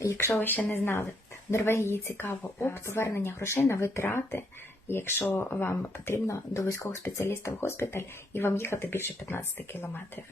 Якщо ви ще не знали, в Норвегії цікаво об повернення грошей на витрати, якщо вам потрібно до військового спеціаліста в госпіталь і вам їхати більше 15 кілометрів.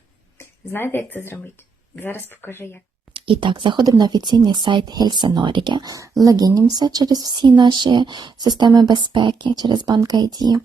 Знаєте, як це зробити? Зараз покажу як. І так, заходимо на офіційний сайт Хельсинорія, логінімося через всі наші системи безпеки, через банк ID,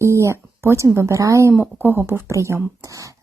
і потім вибираємо, у кого був прийом.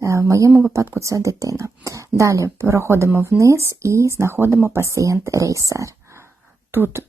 Е, В моєму випадку це дитина. Далі проходимо вниз і знаходимо пацієнт рейсер. Тут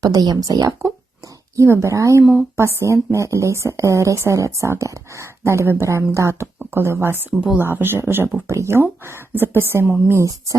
подаємо заявку і вибираємо пацієнт рейсер Далі вибираємо дату, коли у вас була вже, вже був прийом, записуємо місце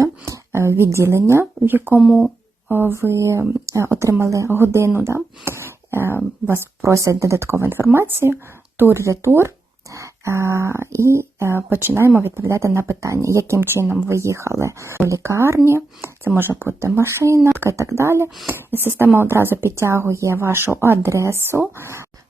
е, відділення, в якому е, ви е, отримали годину. Да? Е, Вас просять додаткову інформацію, тур-ретур. І е, починаємо відповідати на питання, яким чином ви їхали у лікарні, це може бути машина і так далі. Система одразу підтягує вашу адресу,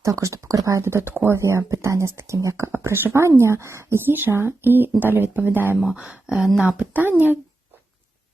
також покриває додаткові питання з таким як проживання, їжа, і далі відповідаємо е, на питання.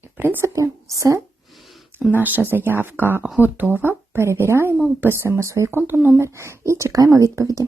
В принципі, все. Наша заявка готова. Перевіряємо, вписуємо свій контонумер і чекаємо відповіді.